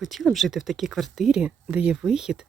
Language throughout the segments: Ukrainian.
Хотіла б жити в такій квартирі, де є вихід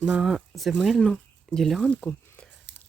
на земельну ділянку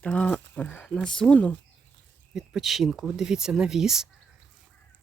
та е, на зону відпочинку. От дивіться, навіс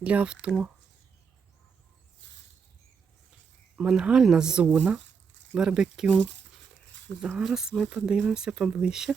для авто. Мангальна зона барбекю. Зараз ми подивимося поближче.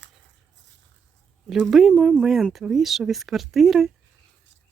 В будь-який момент вийшов із квартири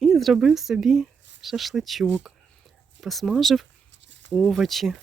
і зробив собі шашличок. Посмажив овочі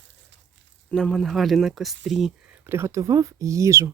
на мангалі на кострі, приготував їжу.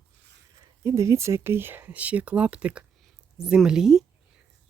І дивіться, який ще клаптик землі,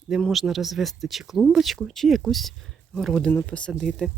де можна розвести чи клумбочку, чи якусь городину посадити.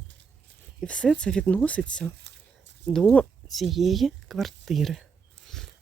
І все це відноситься до цієї квартири.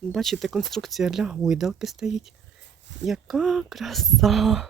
Бачите, конструкція для гойдалки стоїть. Яка краса!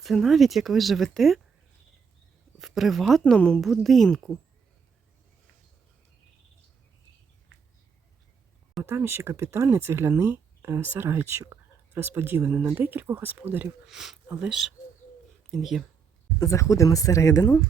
Це навіть як ви живете в приватному будинку. Там ще капітальний цегляний е, сарайчик, розподілений на декількох господарів, але ж він є. Заходимо всередину.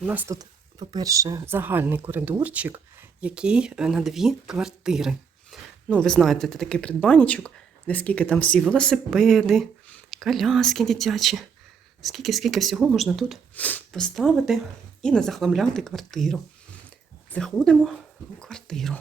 У нас тут, по-перше, загальний коридорчик, який е, на дві квартири. Ну, ви знаєте, це такий придбанічок, де скільки там всі велосипеди, коляски дитячі. Скільки, скільки всього можна тут поставити і не захламляти квартиру. Заходимо у квартиру.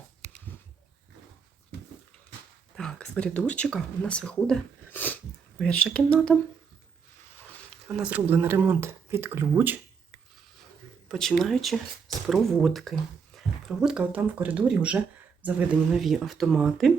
Так, з коридорчика у нас виходить перша кімната. Вона зроблена ремонт під ключ, починаючи з проводки. Проводка там в коридорі вже заведені нові автомати.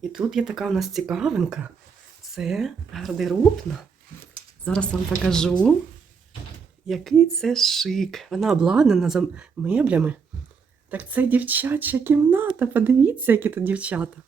І тут є така у нас цікавинка. Це гардеробна. Зараз вам покажу, який це шик. Вона обладнана за меблями. Так це дівчача кімната. Подивіться, які тут дівчата.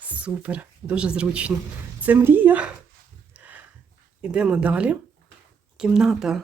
Супер, дуже зручно. Це мрія. Ідемо далі. Кімната,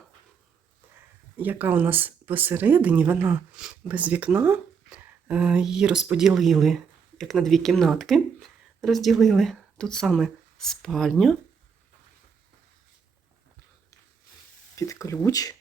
яка у нас посередині, вона без вікна. Е, Її розподілили як на дві кімнатки. Розділили. Тут саме спальня. Під ключ.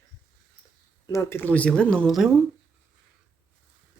На підлозі линолеум.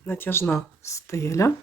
Натяжна стеля.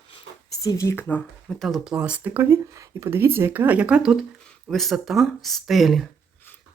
Всі вікна металопластикові. І подивіться, яка, яка тут висота стелі.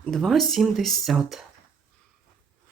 2,70.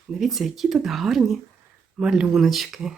Дивіться, які тут гарні малюночки.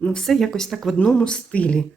Ну, все якось так в одному стилі.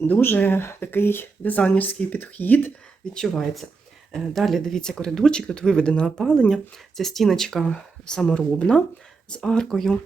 Дуже такий дизайнерський підхід відчувається. Е, Далі дивіться коридорчик, тут виведено опалення. Ця стіночка саморобна з аркою.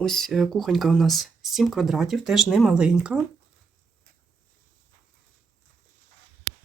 Ось е, кухонька у нас 7 квадратів, теж не маленька.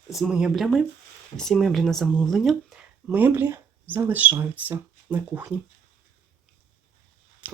З меблями. Всі меблі на замовлення. Меблі залишаються на кухні.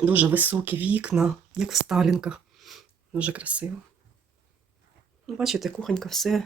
Дуже високі вікна, як в Сталінках. Дуже красиво. Ну, Бачите, кухонька все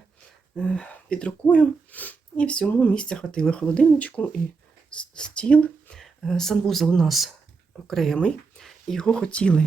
е, під рукою. І всьому місця хватило холодильничку і стіл. Е, Санвузол у нас окремий. Його хотіли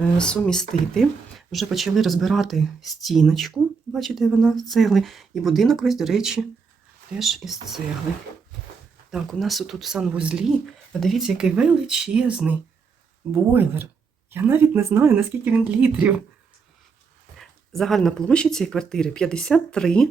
е, сумістити. Вже почали розбирати стіночку. Бачите, вона з цегли. І будинок весь, до речі, теж із цегли. Так, у нас тут в санвузлі, подивіться, який величезний бойлер. Я навіть не знаю, наскільки він літрів. Загальна площа цієї квартири 53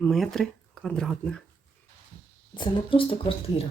метри квадратних. Це не просто квартира,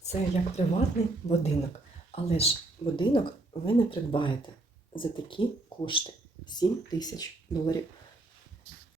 це як приватний будинок. Але ж будинок ви не придбаєте за такі кошти 7 тисяч доларів.